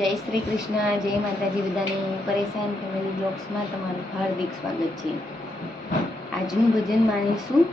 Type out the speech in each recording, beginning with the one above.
જય શ્રી કૃષ્ણ, જય માતાજી બધાની. પરેશાન ફેમિલી બ્લોગ્સમાં તમારું હાર્દિક સ્વાગત છે. આજનું ભજન માનીશું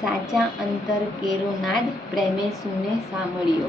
સાચા અંતર કેરો નાદ પ્રેમે સુને સાંભળ્યો.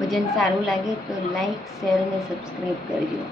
ભજન સારું લાગે તો લાઈક શેર અને સબસ્ક્રાઈબ કરજો.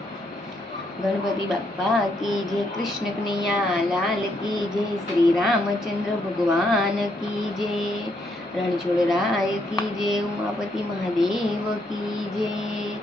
ગણપતિ બાપ્પા કી જય કૃષ્ણ કનૈયા, લાલ કી જય શ્રી રામચંદ્ર ભગવાન કી જય. રણછોડ રાય કી જય ઉમાપતિ મહાદેવ કી જય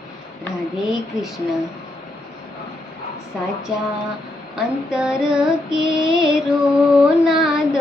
રાધે કૃષ્ણ. સાચા અંતર કેરો નાદ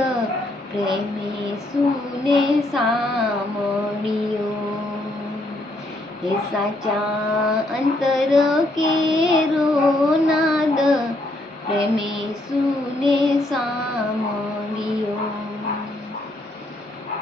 પ્રેમે સુને સાંભળ્યો. હે સાચા અંતર કેરો નાદ પ્રેમે સુને સાંભળ્યો.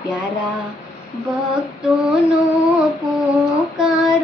પ્યારા ભક્તોનો પોકાર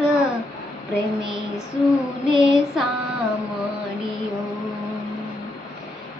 પ્રેમે સુને સાંભળ્યો.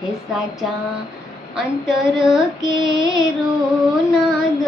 હે સાચા અંતર કેરો નાદ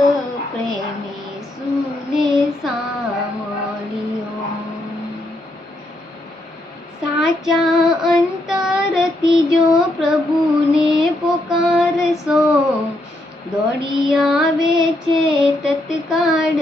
પ્રેમે સુને સાંભળ્યો. સાચા અંતરથી જો પ્રભુને પોકારશો. દોડી આવે છે તત્કાળ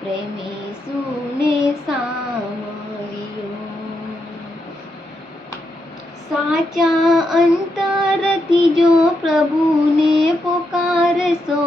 પ્રેમી સુને સાંભળ્યો સાચા અંતરથી જો પ્રભુને પોકારશો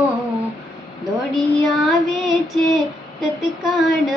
દોડી આવે છે તત્કાળ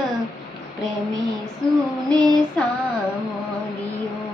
પ્રેમી સુને સાંભળ્યો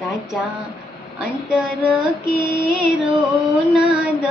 સાચા અંતર કેરો નાદ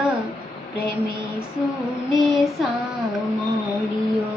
પ્રેમે સુને સાંભળ્યો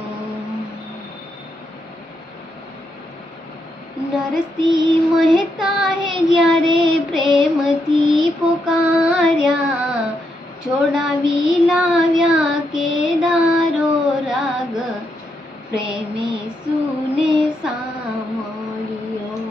નરસિંહ મહેતાએ જ્યારે પ્રેમથી પોકાર્યા છોડાવી લાવ્યા કેદારો રાગ પ્રેમે સુને સાંભળ્યો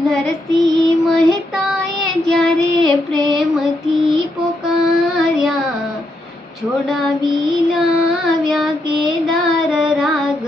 નરસિંહ મહેતાએ જ્યારે પ્રેમથી છોડાવી લાવ્યા કેદાર રાગ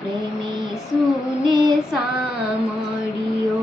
પ્રેમી સુને સાંભળ્યો.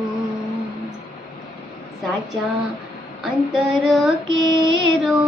સાચા અંતર કેરો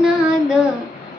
નાદ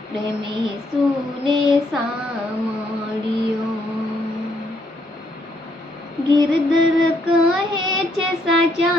પ્રેમી સુને સાંભળ્યો. ગિરધર કહે છે, સાચા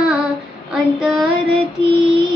અંતરથી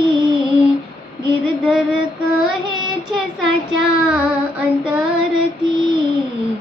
ગિરધર કહે છે સાચા અંતરથી.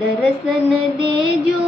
દર્શન દેજો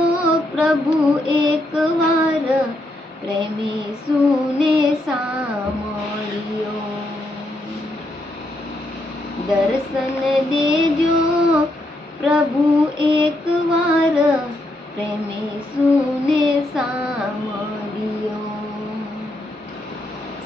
પ્રભુ એકવાર, પ્રેમી સુને સામળ્યો દર્શન દેજો પ્રભુ એકવાર, પ્રેમી સુને સામળ્યો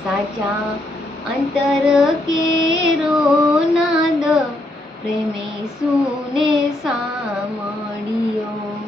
સાચા અંતર કેરો નાદ, પ્રેમે સુને સાંભળ્યો.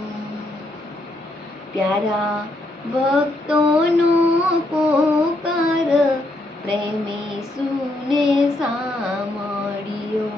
પ્યારા ભક્તોનો પોકાર, પ્રેમે સુને સાંભળ્યો.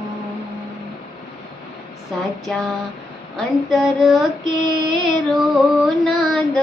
સાચા અંતર કેરો નાદ,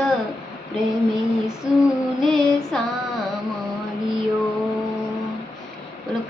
પ્રેમે સુને સાંભળ્યો